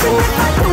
Tonight.